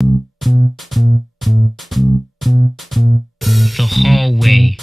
The hallway,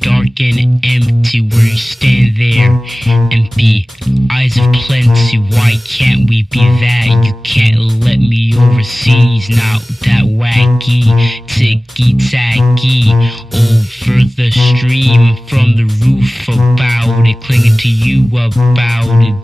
dark and empty, where you stand there and be eyes of plenty. Why can't we be that? You can't let me overseas, not that wacky, ticky tacky. Over the stream, from the roof about it, clinging to you about it,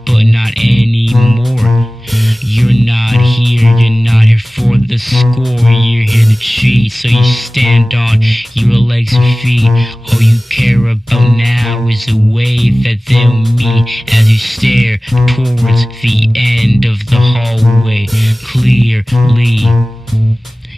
the score, you're here to cheat, so you stand on your legs and feet. All you care about now is the way that they'll meet as you stare towards the end of the hallway. Clearly,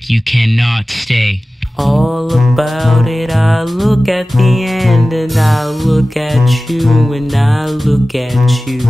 you cannot stay. All about it, I look at the end and I look at you and I look at you.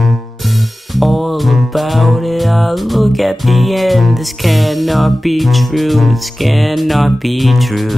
All about it, I look at the end. This cannot be true, this cannot be true.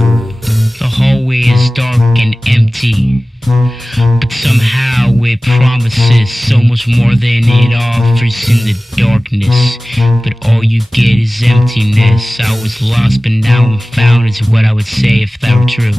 The hallway is dark and empty. But somehow it promises so much more than it offers in the darkness. But all you get is emptiness. I was lost, but now I'm found, is what I would say if that were true.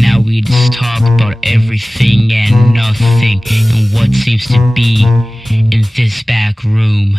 Now we just talk about everything and nothing, and what seems to be in this back room.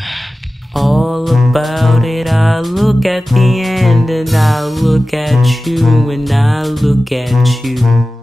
All about it, I look at the end and I look at you and I look at you.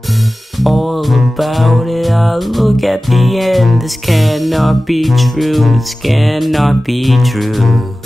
About it, I look at the end. This cannot be true, this cannot be true.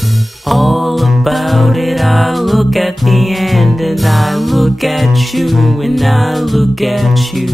All about it, I look at the end and I look at you and I look at you.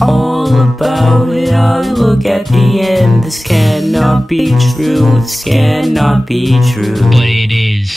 All about it, I look at the end. This cannot be true, this cannot be true. But it is.